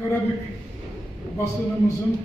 Karabük basınımızın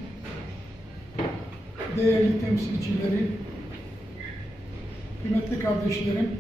değerli temsilcileri, kıymetli kardeşlerim,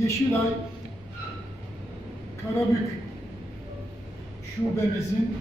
Yeşilay Karabük şubemizin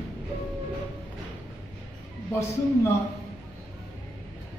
basınla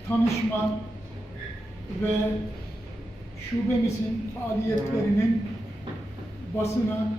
tanışma ve şubemizin faaliyetlerinin basına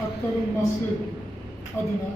aktarılması adına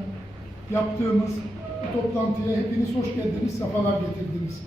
yaptığımız bu toplantıya hepiniz hoş geldiniz, sefalar getirdiniz.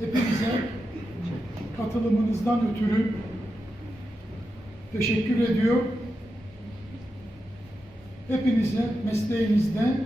Hepinize katılımınızdan ötürü teşekkür ediyor. Hepinize mesleğinizde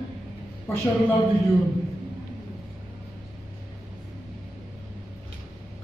başarılar diliyorum.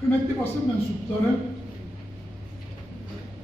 Kıymetli basın mensupları,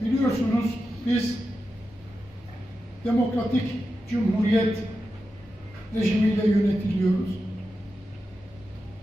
biliyorsunuz biz demokratik cumhuriyet rejimiyle yönetiliyoruz.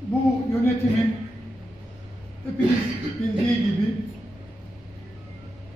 Bu yönetimin hepiniz bildiği gibi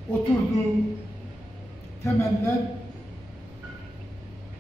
oturduğu temeller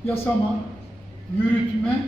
yasama, yürütme,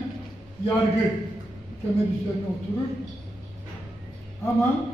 yargı temel üzerine oturur. Ama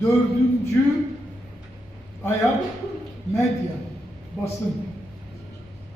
dördüncü ayak medya, basın.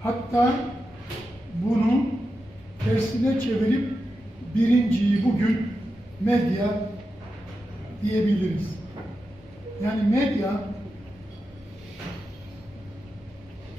Hatta bunu tersine çevirip birinciyi bugün medya diyebiliriz. Yani medya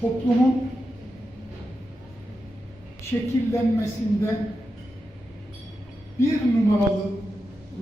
toplumun şekillenmesinde bir numaralı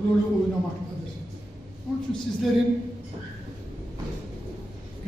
rolü oynamaktadır. Onun için sizlerin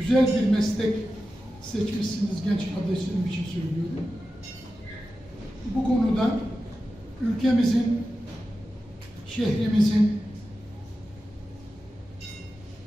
güzel bir meslek seçmişsiniz genç kardeşlerim için söylüyorum. Bu konuda ülkemizin, şehrimizin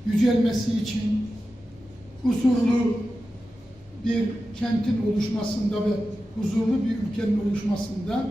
yücelmesi için huzurlu bir kentin oluşmasında ve huzurlu bir ülkenin oluşmasında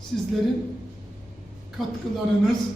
sizlerin katkılarınız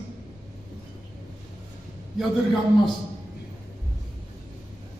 yadırganmaz.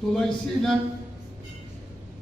Dolayısıyla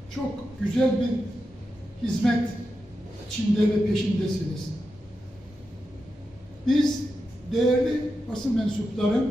çok güzel bir hizmet içinde ve peşindesiniz. Biz değerli basın mensupları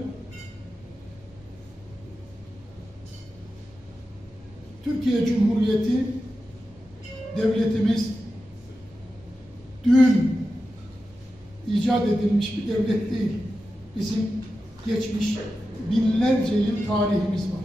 Türkiye Cumhuriyeti devletimiz dün icat edilmiş bir devlet değil. Bizim geçmiş binlerce yıl tarihimiz var.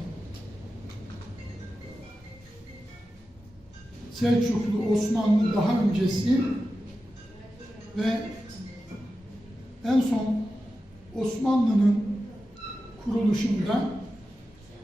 Selçuklu, Osmanlı daha öncesi ve en son Osmanlı'nın kuruluşunda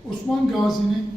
Osman Gazi'nin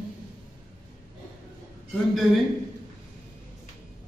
önderi,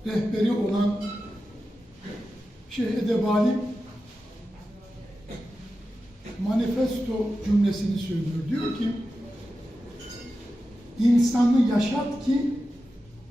rehberi olan Şeyh Edebali manifesto cümlesini söylüyor. Diyor ki, insanı yaşat ki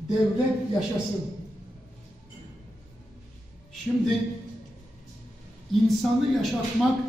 devlet yaşasın. Şimdi insanı yaşatmak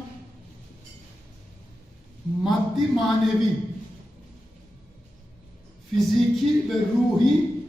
maddi manevi fiziki ve ruhi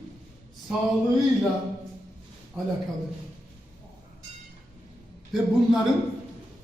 sağlığıyla alakalı. Ve bunların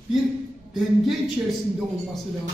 bir denge içerisinde olması lazım.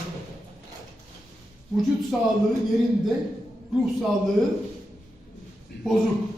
Vücut sağlığı yerinde, ruh sağlığı bozuk.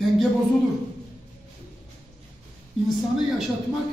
Denge bozulur. İnsanı yaşatmak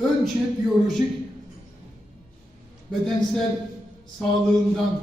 önce biyolojik, bedensel sağlığından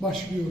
başlıyor.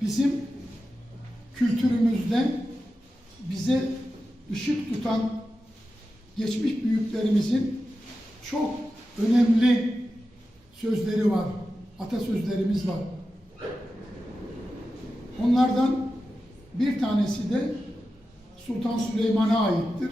Bizim kültürümüzden bize ışık tutan geçmiş büyüklerimizin çok önemli sözleri var, atasözlerimiz var. Onlardan bir tanesi de Sultan Süleyman'a aittir.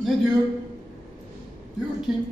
Ne diyor? Diyor ki,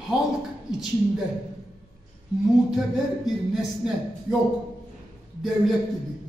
halk içinde muteber bir nesne yok, devlet gibi.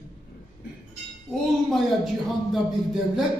Olmaya cihanda bir devlet,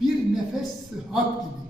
bir nefes sıhhat gibi.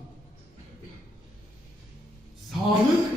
Sağlık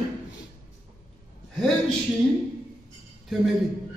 her şeyin temeli.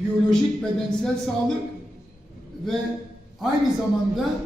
Biyolojik bedensel sağlık ve aynı zamanda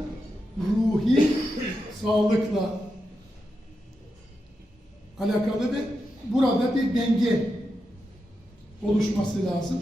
ruhi sağlıkla alakalı ve burada bir denge oluşması lazım.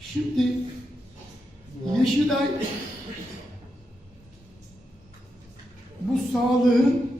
Şimdi Yeşilay bu sağlığın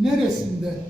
neresinde?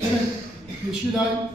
Evet, Yeşilay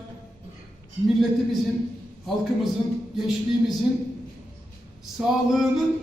milletimizin, halkımızın, gençliğimizin sağlığının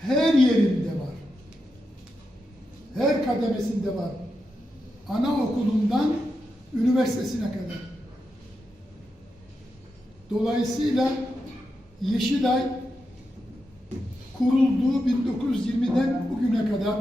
her yerinde var. Her kademesinde var. Anaokulundan üniversitesine kadar. Dolayısıyla Yeşilay kurulduğu 1920'den bugüne kadar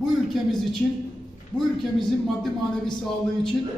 bu ülkemiz için, bu ülkemizin maddi manevi sağlığı için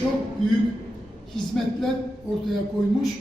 çok büyük hizmetler ortaya koymuş.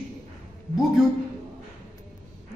Bugün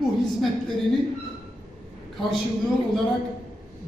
bu hizmetlerinin karşılığı olarak,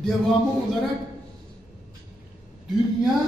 devamı olarak Dünya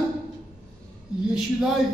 Yeşilay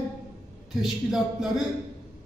Teşkilatları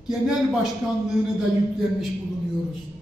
Genel Başkanlığını da yüklenmiş bulunuyoruz.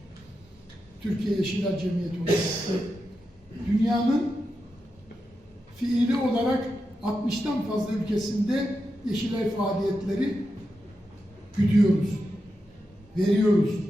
Türkiye Yeşilay Cemiyeti olarak. Dünyanın fiili olarak 60'tan fazla ülkesinde Yeşilay faaliyetleri güdüyoruz, veriyoruz.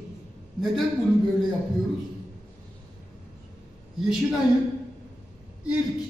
Neden bunu böyle yapıyoruz? Yeşilay'ın ilk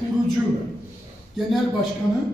kurucu genel başkanı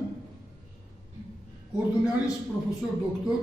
Ordinaris Profesör Doktor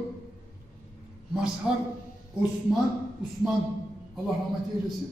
Mazhar Osman Usman Allah rahmet eylesin.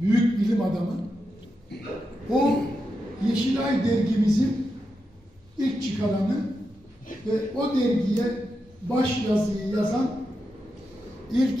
Büyük bilim adamı. O Yeşilay dergimizin ilk çıkaranı ve o dergiye baş yazıyı yazan ilk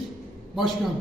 başkan.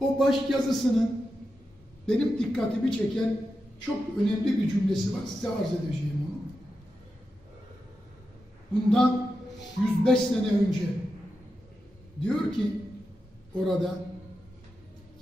O baş yazısının benim dikkatimi çeken çok önemli bir cümlesi var. Size arz edeceğim onu. Bundan 105 sene önce diyor ki orada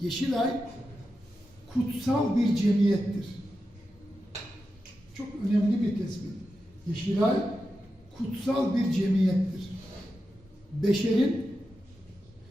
Yeşilay kutsal bir cemiyettir. Çok önemli bir tespit. Yeşilay kutsal bir cemiyettir. Beşerin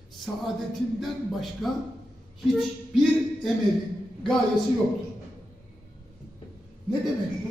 saadetinden başka hiçbir emeli, gayesi yoktur. Ne demek bu?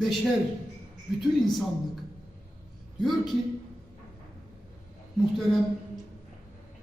Beşer, bütün insanlık. Diyor ki muhterem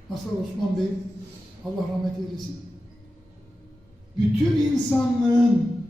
Hasan Osman Bey, Allah rahmet eylesin. Bütün insanlığın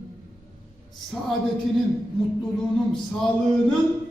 saadetinin, mutluluğunun, sağlığının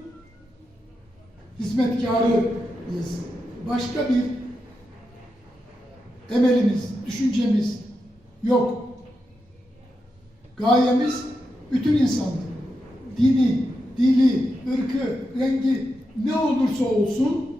hizmetkarıyız. Başka bir emelimiz, düşüncemiz yok. Gayemiz bütün insanlık. Dini, dili, ırkı, rengi ne olursa olsun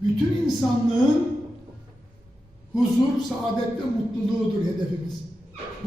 bütün insanlığın huzur, saadet ve mutluluğudur hedefimiz.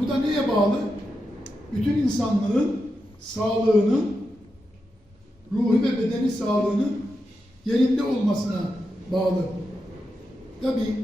Bu da neye bağlı? Bütün insanlığın sağlığının, ruhi ve bedeni sağlığının yerinde olmasına bağlı. Tabii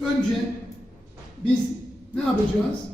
önce biz ne yapacağız?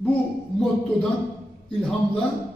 Bu mottodan ilhamla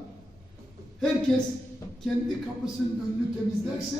herkes kendi kapısının önünü temizlerse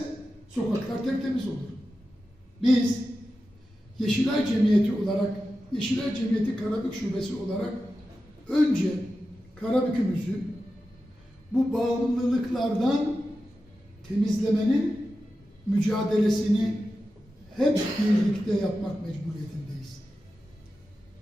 sokaklar tertemiz olur. Biz Yeşilay Cemiyeti olarak, Yeşilay Cemiyeti Karabük Şubesi olarak önce Karabük'ümüzü bu bağımlılıklardan temizlemenin mücadelesini hep birlikte yapmak mecburiyetindeyiz.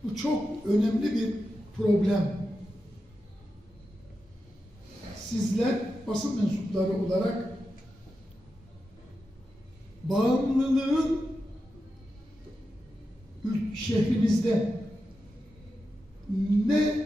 Bu çok önemli bir problem. Sizler basın mensupları olarak bağımlılığın şehrinizde ne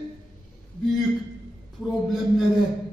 problemlere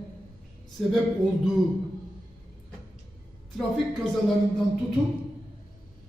sebep olduğu trafik kazalarından tutun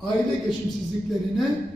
aile geçimsizliklerine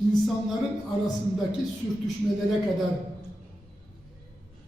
insanların arasındaki sürtüşmelere kadar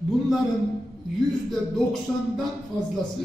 bunların yüzde doksandan fazlası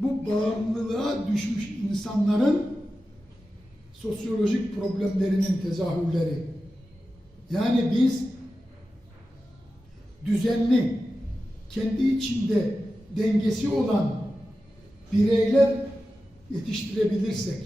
bu bağımlılığa düşmüş insanların sosyolojik problemlerinin tezahürleri. Yani biz düzenli, kendi içinde dengesi olan bireyler yetiştirebilirsek,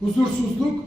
huzursuzluk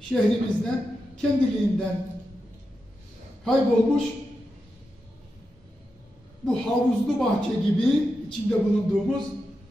şehrimizden kendiliğinden kaybolmuş bu havuzlu bahçe gibi içinde bulunduğumuz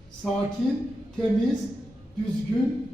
sakin, temiz, düzgün,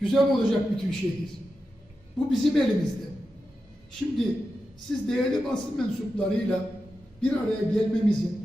güzel olacak bütün şehir. Bu bizim elimizde. Şimdi siz değerli basın mensuplarıyla bir araya gelmemizin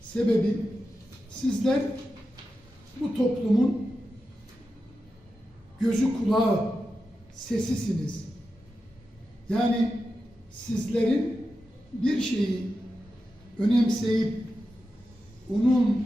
sebebi sizler bu toplumun gözü kulağı, sesisiniz. Yani sizlerin bir şeyi önemseyip onun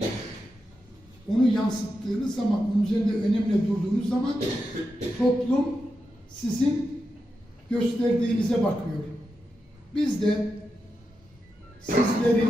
onu yansıttığınız zaman, onun üzerinde önemli durduğunuz zaman toplum sizin gösterdiğinize bakıyor. Biz de sizleri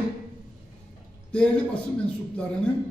değerli basın mensuplarının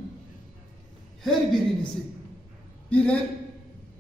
her birinizi birer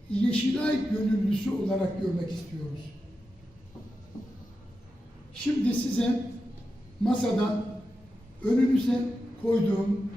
Yeşilay gönüllüsü olarak görmek istiyoruz. Şimdi size masada önünüze koyduğum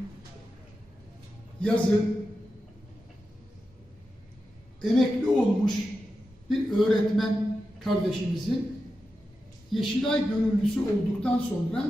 yazı emekli olmuş bir öğretmen kardeşimizin Yeşilay gönüllüsü olduktan sonra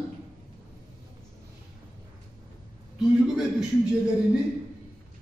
duygu ve düşüncelerini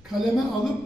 kaleme alıp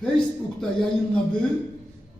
Facebook'ta yayınladığı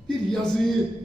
bir yazıyı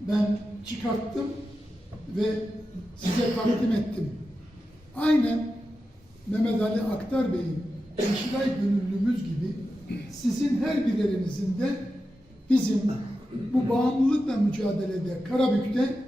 ben çıkarttım ve size takdim ettim. Aynen Mehmet Ali Aktar Bey'in Yeşilay gönüllümüz gibi sizin her birerinizin de bizim bu bağımlılıkla mücadelede Karabük'te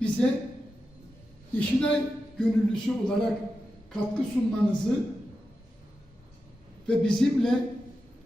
bize Yeşilay gönüllüsü olarak katkı sunmanızı ve bizimle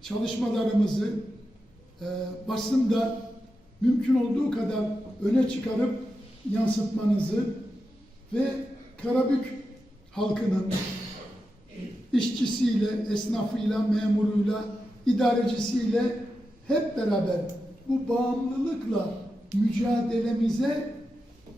çalışmalarımızı e, basında mümkün olduğu kadar öne çıkarıp yansıtmanızı ve Karabük halkının işçisiyle, esnafıyla, memuruyla, idarecisiyle hep beraber bu bağımlılıkla mücadelemize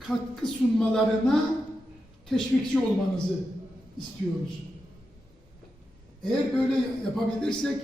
katkı sunmalarına teşvikçi olmanızı istiyoruz. Eğer böyle yapabilirsek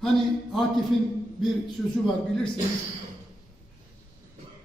hani Akif'in bir sözü var bilirsiniz.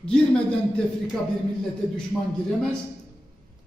Girmeden tefrika bir millete düşman giremez.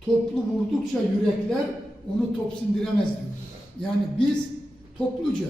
Toplu vurdukça yürekler onu top sindiremez diyor. Yani biz topluca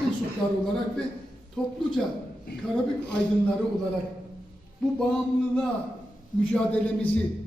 mensupları olarak ve topluca Karabük aydınları olarak bu bağımlılığa mücadelemizi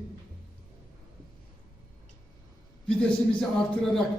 vitesimizi artırarak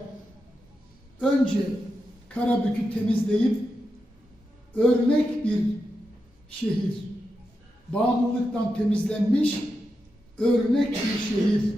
önce Karabük'ü temizleyip örnek bir şehir, bağımlılıktan temizlenmiş örnek bir şehir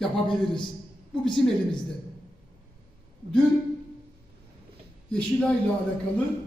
yapabiliriz. Bu bizim elimizde. Dün Yeşilay ile alakalı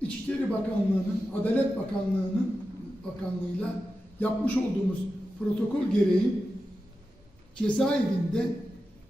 İçişleri Bakanlığı'nın, Adalet Bakanlığı'nın bakanlığıyla yapmış olduğumuz protokol gereği cezaevinde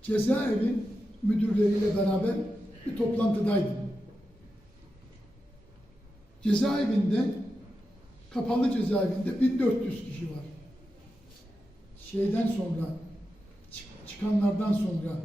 cezaevi müdürleriyle beraber bir toplantıdaydım. Cezaevinde kapalı cezaevinde 1400 kişi var. Şeyden sonra çık- çıkanlardan sonra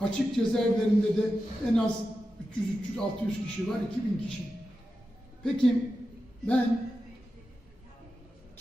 açık cezaevlerinde de en az 300 300 600 kişi var, 2000 kişi. Peki ben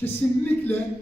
kesinlikle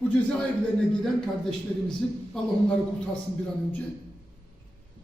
bu cezaevlerine giden kardeşlerimizin Allah onları kurtarsın bir an önce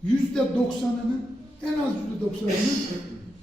yüzde doksanının en az yüzde doksanının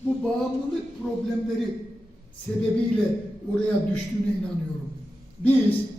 bu bağımlılık problemleri sebebiyle oraya düştüğüne inanıyorum. Biz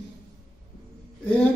eğer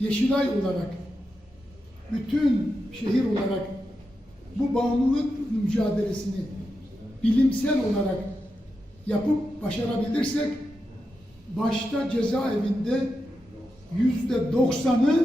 Yeşilay olarak bütün şehir olarak bu bağımlılık mücadelesini bilimsel olarak yapıp başarabilirsek başta cezaevinde yüzde doksanı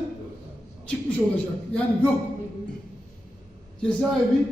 çıkmış olacak. Yani yok. Cezaevi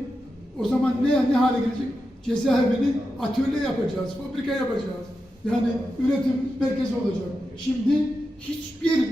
o zaman ne ne hale gelecek? Cezaevini atölye yapacağız, fabrika yapacağız. Yani üretim merkezi olacak. Şimdi hiçbir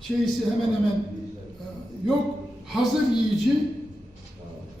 şeysi hemen hemen e, yok. Hazır yiyici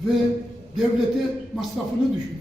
ve devlete masrafını düşünün.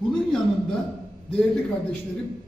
Bunun yanında değerli kardeşlerim,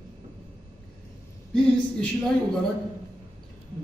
biz Yeşilay olarak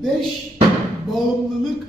beş bağımlılık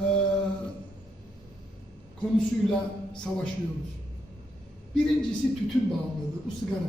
eee, konusuyla savaşıyoruz. Birincisi tütün bağımlılığı, bu sigara.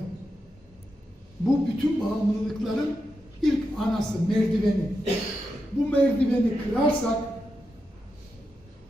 Bu bütün bağımlılıkların ilk anası, merdiveni. Bu merdiveni kırarsak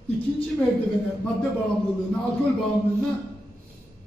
ikinci merdivene, madde bağımlılığına, alkol bağımlılığına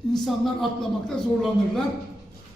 insanlar atlamakta zorlanırlar.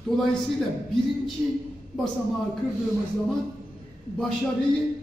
Dolayısıyla birinci basamağı kırdığımız zaman başarıyı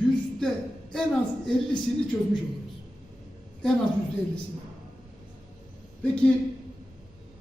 yüzde en az 50'sini çözmüş oluruz. En az yüzde 50'sini. Peki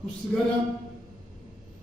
bu sigara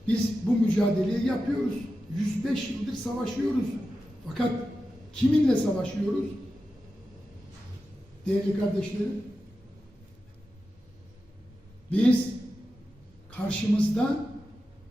biz bu mücadeleyi yapıyoruz. 105 yıldır savaşıyoruz. Fakat kiminle savaşıyoruz? Değerli kardeşlerim, biz karşımızda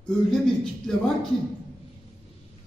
öyle bir kitle var ki,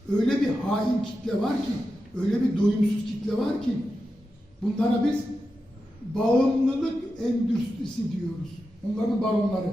öyle bir hain kitle var ki, öyle bir doyumsuz kitle var ki, bunlara biz bağımlılık endüstrisi diyoruz. Onların baronları.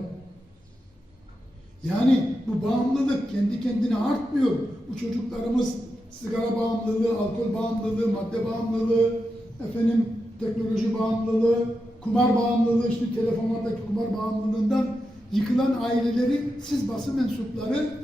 Yani bu bağımlılık kendi kendine artmıyor. Bu çocuklarımız sigara bağımlılığı, alkol bağımlılığı, madde bağımlılığı, efendim teknoloji bağımlılığı, kumar bağımlılığı, işte telefonlardaki kumar bağımlılığından yıkılan aileleri siz basın mensupları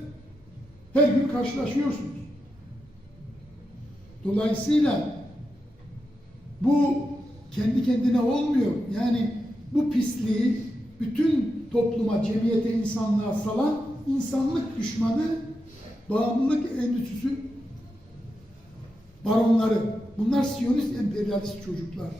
her gün karşılaşıyorsunuz. Dolayısıyla bu kendi kendine olmuyor. Yani bu pisliği bütün topluma, cemiyete, insanlığa salan insanlık düşmanı bağımlılık endüstrisi baronları. Bunlar Siyonist emperyalist çocuklar.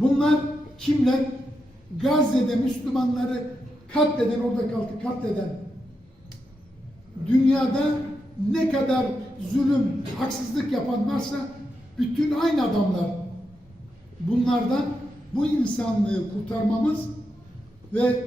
Bunlar kimler? Gazze'de Müslümanları katleden, orada kaldı katleden, dünyada ne kadar zulüm, haksızlık yapan varsa bütün aynı adamlar. Bunlardan bu insanlığı kurtarmamız ve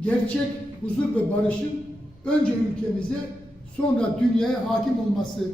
gerçek huzur ve barışın önce ülkemize sonra dünyaya hakim olması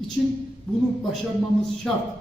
için bunu başarmamız şart.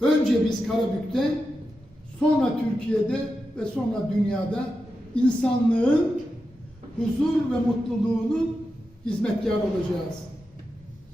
Önce biz Karabük'te, sonra Türkiye'de ve sonra dünyada insanlığın huzur ve mutluluğunun hizmetkarı olacağız.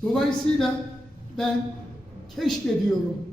Dolayısıyla ben keşke diyorum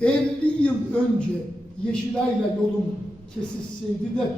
50 yıl önce Yeşilay'la yolum kesişseydi de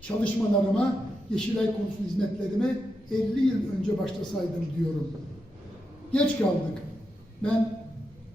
çalışmalarıma, Yeşilay konusunda hizmetlerime 50 yıl önce başlasaydım diyorum. Geç kaldık. Ben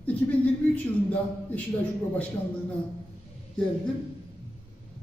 2023 yılında Yeşilay Şube Başkanlığı'na geldim.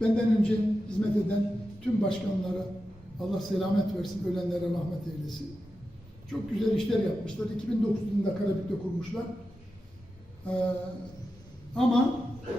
Benden önce hizmet eden tüm başkanlara Allah selamet versin, ölenlere rahmet eylesin. Çok güzel işler yapmışlar. 2009 yılında Karabük'te kurmuşlar. Ee, ama e,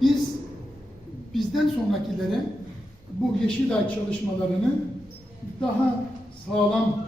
biz bizden sonrakilere bu Yeşilay çalışmalarını daha sağlam,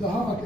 daha ak-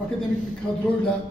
akademik bir kadroyla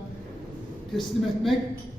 teslim etmek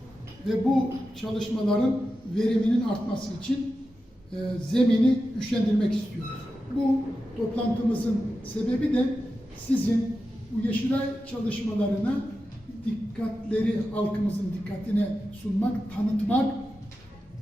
ve bu çalışmaların veriminin artması için zemini güçlendirmek istiyoruz. Bu toplantımızın sebebi de sizin bu Yeşilay çalışmalarına dikkatleri halkımızın dikkatine sunmak, tanıtmak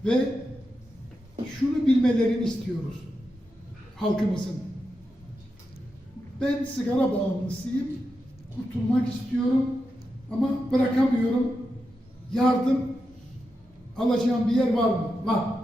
ve şunu bilmelerini istiyoruz halkımızın. Ben sigara bağımlısıyım, kurtulmak istiyorum ama bırakamıyorum. Yardım alacağım bir yer var mı? Var.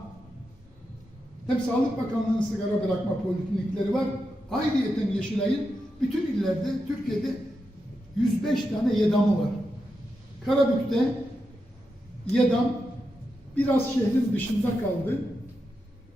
Hem Sağlık Bakanlığı'nın sigara bırakma poliklinikleri var. Ayrıyeten Yeşilay'ın bütün illerde, Türkiye'de 105 tane yedamı var. Karabük'te yedam biraz şehrin dışında kaldı.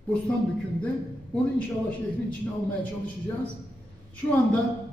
Bostanbükü'nde. Onu inşallah şehrin içine almaya çalışacağız. Şu anda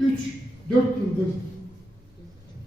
3-4 yıldır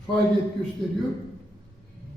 faaliyet gösteriyor.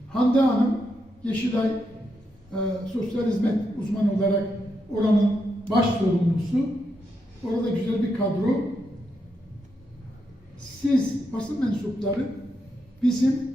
Hande Hanım, Yeşilay e, sosyal hizmet uzmanı olarak oranın baş sorumlusu. Orada güzel bir kadro. Siz basın mensupları bizim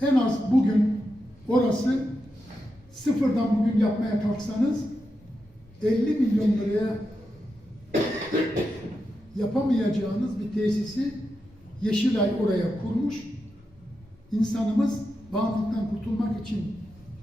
en az bugün orası sıfırdan bugün yapmaya kalksanız 50 milyon liraya yapamayacağınız bir tesisi Yeşilay oraya kurmuş. İnsanımız bağımlılıktan kurtulmak için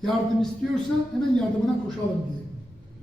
yardım istiyorsa hemen yardımına koşalım diye.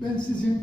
Ben sizin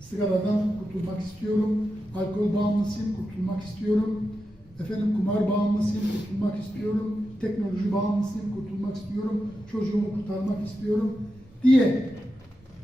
sigaradan kurtulmak istiyorum, alkol bağımlısıyım, kurtulmak istiyorum, efendim kumar bağımlısıyım, kurtulmak istiyorum, teknoloji bağımlısıyım, kurtulmak istiyorum, çocuğumu kurtarmak istiyorum diye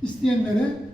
isteyenlere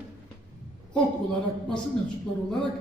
ok olarak, basın mensupları olarak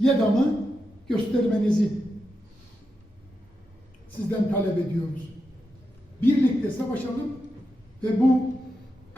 YEDAM'ı göstermenizi sizden talep ediyoruz. Birlikte savaşalım ve bu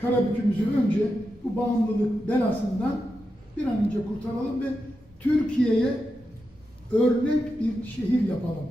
Karabük'ümüzü önce bu bağımlılık belasından bir an önce kurtaralım ve Türkiye'ye örnek bir şehir yapalım.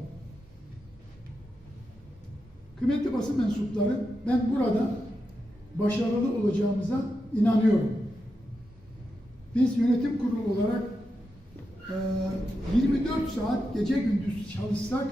Kıymetli basın mensupları, ben burada başarılı olacağımıza inanıyorum. Biz yönetim kurulu olarak e, 24 saat gece gündüz çalışsak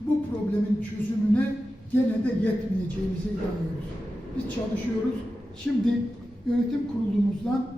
bu problemin çözümüne gene de yetmeyeceğimize inanıyoruz. Biz çalışıyoruz. Şimdi yönetim kurulumuzdan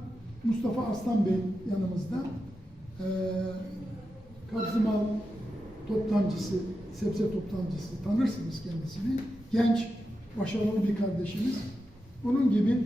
Mustafa Aslan Bey yanımızda. E, Kabzımal toptancısı, sebze toptancısı tanırsınız kendisini. Genç, başarılı bir kardeşimiz. Bunun gibi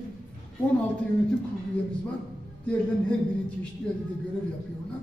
16 yönetim kurulu üyemiz var. Diğerlerinin her biri çeşitli yerde de görev yapıyorlar.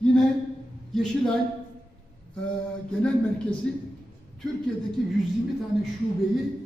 Yine Yeşilay e, Genel Merkezi Türkiye'deki 120 tane şubeyi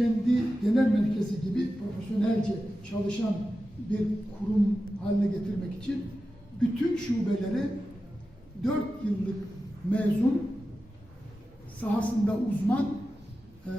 kendi genel merkezi gibi profesyonelce çalışan bir kurum haline getirmek için bütün şubelere 4 yıllık mezun sahasında uzman e,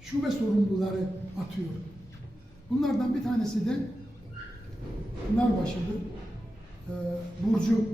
şube sorumluları atıyor. Bunlardan bir tanesi de Pınarbaşılı e, Burcu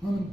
Hanım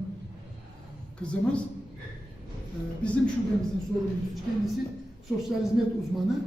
kızımız. E, bizim şubemizin sorumlusu kendisi sosyal hizmet uzmanı.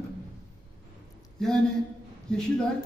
Yani Yeşilay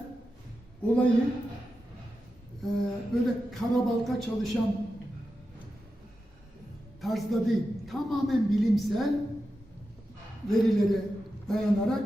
olayı e, böyle karabalta çalışan tarzda değil, tamamen bilimsel verilere dayanarak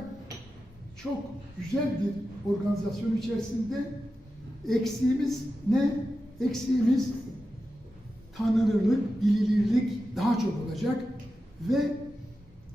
çok güzel bir organizasyon içerisinde eksiğimiz ne? Eksiğimiz tanınırlık, bilinirlik daha çok olacak ve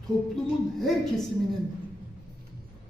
toplumun her kesiminin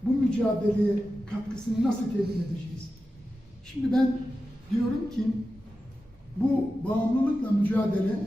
bu mücadeleye katkısını nasıl temin edeceğiz? Şimdi ben diyorum ki bu bağımlılıkla mücadele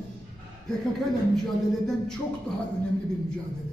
PKK ile mücadeleden çok daha önemli bir mücadele.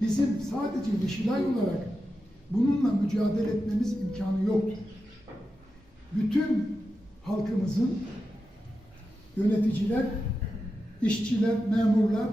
Bizim sadece Yeşilay olarak bununla mücadele etmemiz imkanı yoktur. Bütün halkımızın yöneticiler, işçiler, memurlar,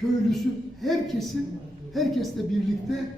köylüsü, herkesin, herkesle birlikte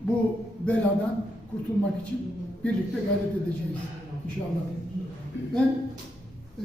bu beladan kurtulmak için birlikte gayret edeceğiz inşallah. Ben e,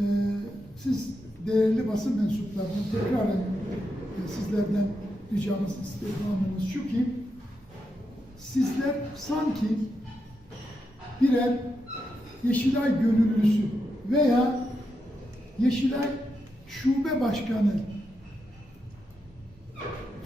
siz değerli basın mensuplarının tekraren e, sizlerden ricamız, istirhamımız şu ki sizler sanki birer Yeşilay gönüllüsü veya Yeşilay şube başkanı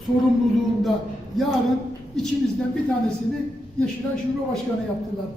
sorumluluğunda yarın içinizden bir tanesini Yeşilay Şube Başkanı yaptılar.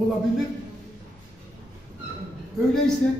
Olabilir. Öyleyse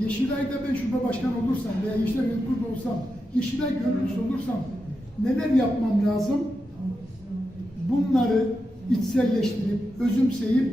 Yeşilay'da ben şube başkanı olursam veya Yeşilay Yönetim olsam, Yeşilay gönüllüsü olursam neler yapmam lazım? Bunları içselleştirip, özümseyip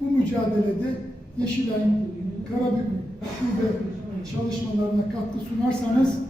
bu mücadelede Yeşilay'ın Karabük şube çalışmalarına katkı sunarsanız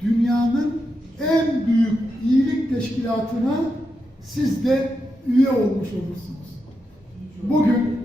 dünyanın en büyük iyilik teşkilatına siz de üye olmuş olursunuz. Bugün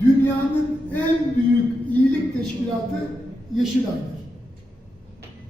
dünyanın en büyük iyilik teşkilatı Yeşilay'dır.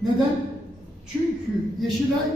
Neden? Çünkü Yeşilay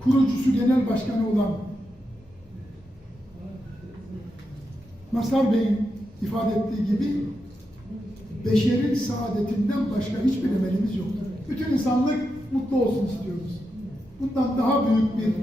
kurucusu genel başkanı olan Masar Bey'in ifade ettiği gibi beşerin saadetinden başka hiçbir emelimiz yoktur. Bütün insanlık mutlu olsun istiyoruz. Bundan daha büyük bir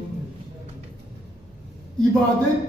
ibadet,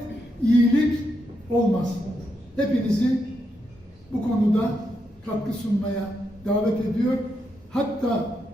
iyilik olmaz. Hepinizi bu konuda katkı sunmaya davet ediyor. Hatta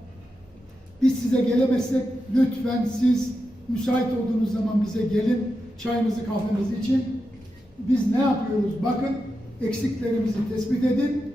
biz size gelemezsek lütfen siz müsait olduğunuz zaman bize gelin çayımızı kahvemizi için. Biz ne yapıyoruz? Bakın eksiklerimizi tespit edin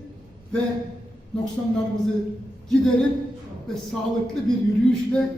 ve noksanlarımızı giderin ve sağlıklı bir yürüyüşle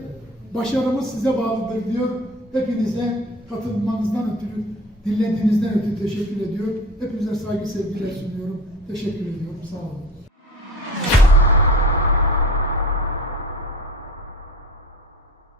Başarımız size bağlıdır diyor. Hepinize katılmanızdan ötürü, dinlediğinizden ötürü teşekkür ediyor. Hepinize saygı sevgiler sunuyorum. Teşekkür ediyorum. Sağ olun.